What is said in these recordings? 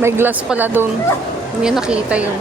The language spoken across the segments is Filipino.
May glass pala doon. Hindi nakita yun.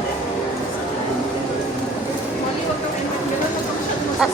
Ah.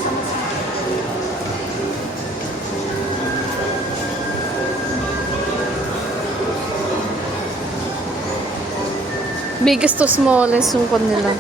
Biggest to smallest yung kon nila.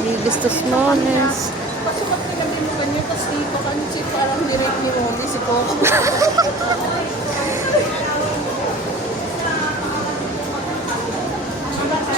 Biggest to smallest. Pasukat ka kami mo kanyo, tapos dito si parang direct 쓰고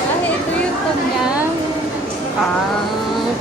아해 교육감량 아,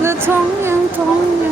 나 정량 정량.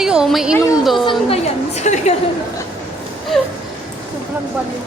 Ay, oh, may inom doon. Saan ba yan? Sabi ka Sobrang baliw.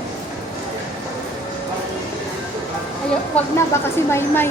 Ayaw, wag na, baka si Maymay.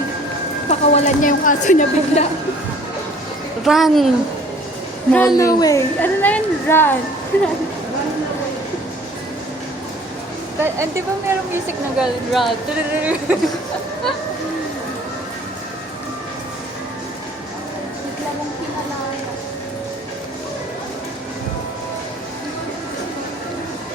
Baka wala niya yung aso niya bigla. Run! Run Molly. away. Ano na yun? Run. Eh, di ba merong music na galing? Run.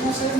Umihi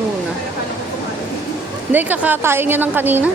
muna. Hindi, kakatain niya ng kanina.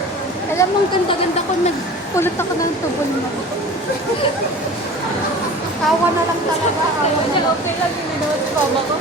Alam mo, ang ganda-ganda ko, nagpulot ako ng tubol mo. Awa na lang talaga, awa na lang. okay lang yun naman sa mama ko.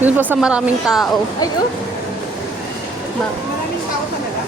Yun pa sa maraming tao. Ay, oh. Na, Maraming tao talaga.